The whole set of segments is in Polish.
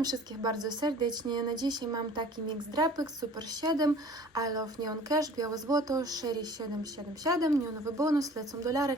Witam wszystkich bardzo serdecznie. Na dzisiaj mam taki miks drapek Super 7, I Love Neon Cash, białe złoto, Sherry 777, neonowy bonus, lecą dolary.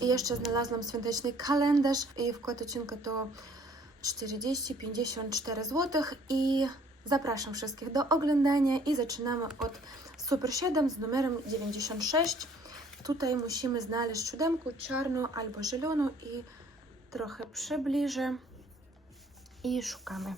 I jeszcze znalazłam świąteczny kalendarz i wkład odcinka to 40-54 zł i zapraszam wszystkich do oglądania i zaczynamy od Super 7 z numerem 96. Tutaj musimy znaleźć siódemkę czarną albo zieloną i trochę przybliżę i szukamy.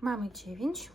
Mamy 9,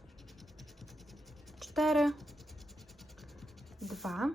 4, 2,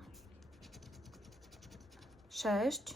6,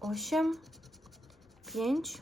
8, 5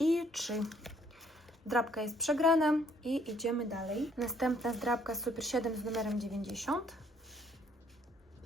i 3. Drapka jest przegrana i idziemy dalej. Następna zdrabka Super 7 z numerem 90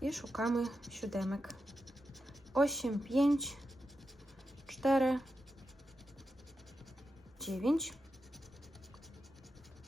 i szukamy siódemek. 8, 5, 4, 9,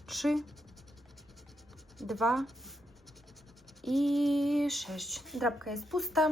3, 2 i 6. Drapka jest pusta.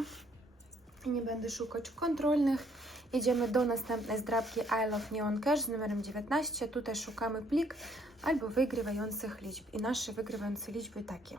Nie będę szukać kontrolnych. Idziemy do następnej zdrabki I Love Neon Cash z numerem 19. Tutaj szukamy plik albo wygrywających liczb. I nasze wygrywające liczby takie.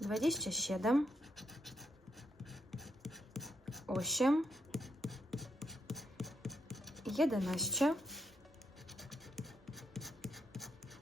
27 8 11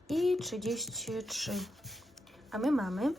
i 33. A my mamy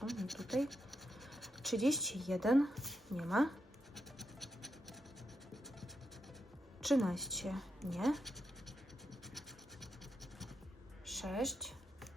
o, tutaj 31 nie ma. 13 nie. 6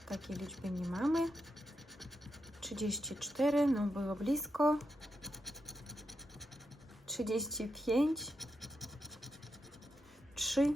takiej liczby nie mamy. 34, no było blisko. 35, 3,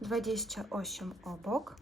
28 obok,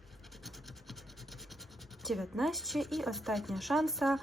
19 i ostatnia szansa,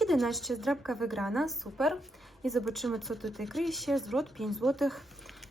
11, zdrabka wygrana, super. I zobaczymy, co tutaj kryje się, zwrot 5 zł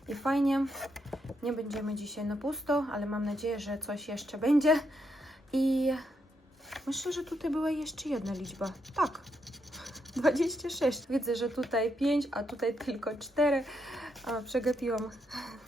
i fajnie. Nie będziemy dzisiaj na pusto, ale mam nadzieję, że coś jeszcze będzie. I myślę, że tutaj była jeszcze jedna liczba. Tak, 26. Widzę, że tutaj 5, a tutaj tylko 4. A, Przegapiłam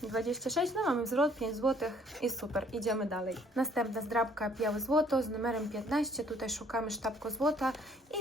26. No mamy zwrot 5 zł i super. Idziemy dalej. Następna zdrabka białe złoto z numerem 15. Tutaj szukamy sztabko złota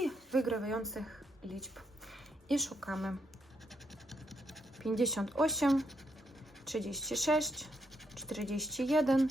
i wygrywających liczb. I szukamy 58, 36, 41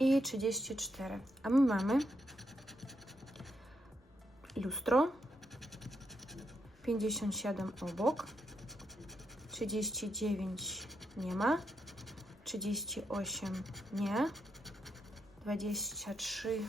i 34. A my mamy lustro 57 obok, 39 nie ma, 38 nie, 23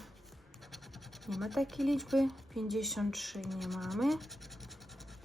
nie ma takiej liczby, 53 nie mamy,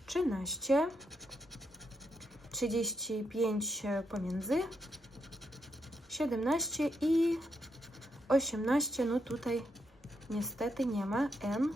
13, 35 pomiędzy, 17 i 18, no tutaj niestety nie ma N,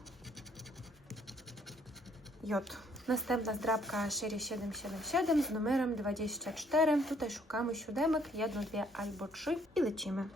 J. Następna zdrabka Sherry 777 z numerem 24. Tutaj szukamy siódemek, jedno, dwie albo trzy i lecimy.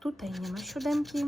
Tutaj nie ma siódemki.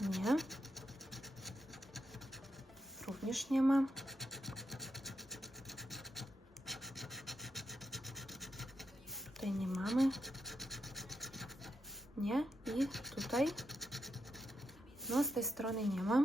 Nie. Również nie ma. Tutaj nie mamy. Nie. I tutaj no, z tej strony nie ma.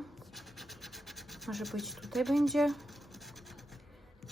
Może być tutaj będzie.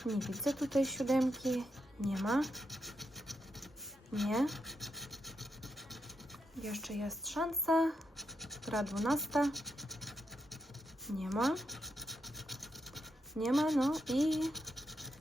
Nie widzę tutaj siódemki. Nie ma. Nie. Jeszcze jest szansa. Gra 12. Nie ma. Nie ma, no i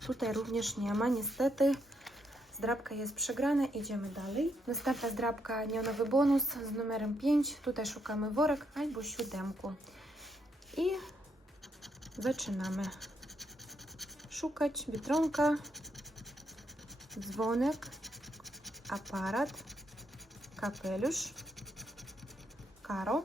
tutaj również nie ma, niestety. Zdrabka jest przegrana, idziemy dalej. Następna zdrabka neonowy bonus z numerem 5. Tutaj szukamy worek albo siódemku. I zaczynamy szukać biedronka, dzwonek, aparat, kapelusz, karo,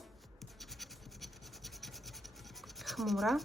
chmura,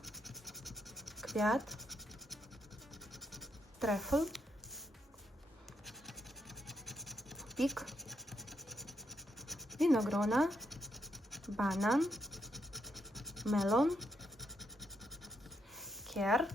kwiat, trefl, pik, winogrona, banan, melon, kier.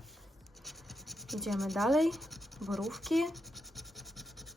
Idziemy dalej. Borówki,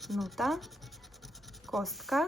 nuta, kostka,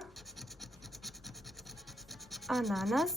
ananas,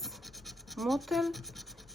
motyl,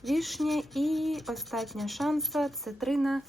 wiśnie i ostatnia szansa, cytryna.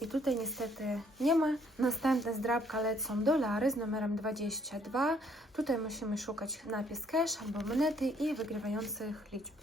I tutaj niestety nie ma. Następne zdrabka lecą dolary z numerem 22. Tutaj musimy szukać napis cash albo monety i wygrywających liczb.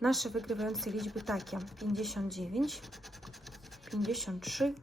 Nasze wygrywające liczby takie 59, 53,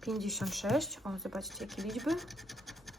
56, o zobaczcie jakie liczby,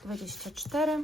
24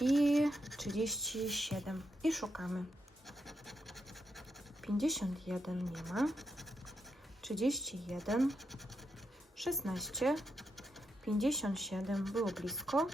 i 37 i szukamy. 51 nie ma, 31, 16, 57 było blisko,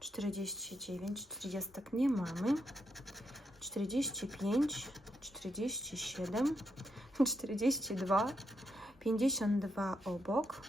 49, 40 nie mamy, 45, 47, 42, 52 obok,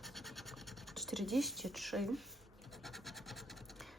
43,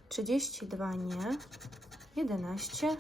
32 nie, 11,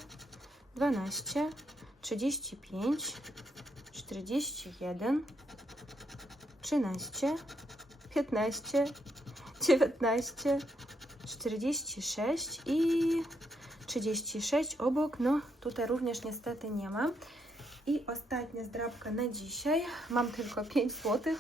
12, 35, 41, 13, 15, 19, 46 i 36 obok. No tutaj również niestety nie ma. I ostatnia zdrabka na dzisiaj. Mam tylko 5 zł,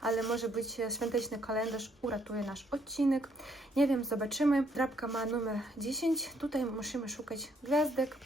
ale może być świąteczny kalendarz uratuje nasz odcinek. Nie wiem, zobaczymy. Drabka ma numer 10. Tutaj musimy szukać gwiazdek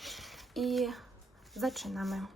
i zaczynamy.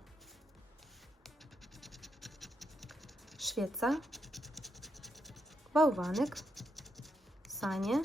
Świeca, bałwanek, sanie,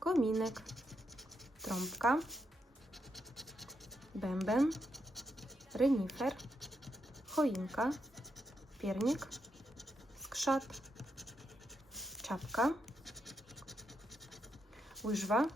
kominek, trąbka, bęben, renifer, choinka, piernik, skrzat, czapka, łyżwa,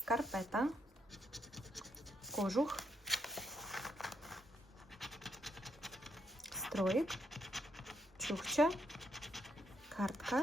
skarpeta, kożuch, strojek, ciuchcia, kartka,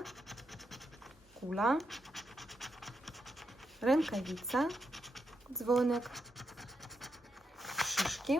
kula, rękawica, dzwonek, szyszki,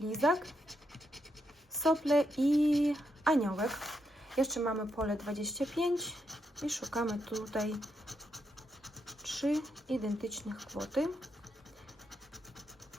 lizak, sople i aniołek. Jeszcze mamy pole 25 i szukamy tutaj trzy identycznych kwoty.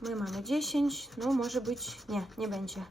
My mamy 10, no może być, nie, nie będzie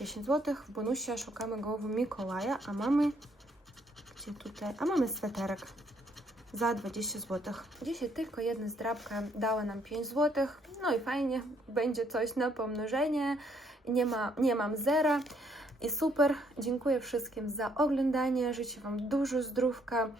10 zł. W bonusie szukamy głowy Mikołaja, a mamy, gdzie tutaj, a mamy sweterek za 20 zł. Dzisiaj tylko jedna zdrabka dała nam 5 zł, no i fajnie, będzie coś na pomnożenie, nie, ma, nie mam zera i super. Dziękuję wszystkim za oglądanie, życzę Wam dużo zdrówka.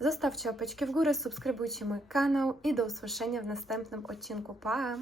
Zostawcie łapeczki w górę, subskrybujcie mój kanał i do usłyszenia w następnym odcinku. Pa!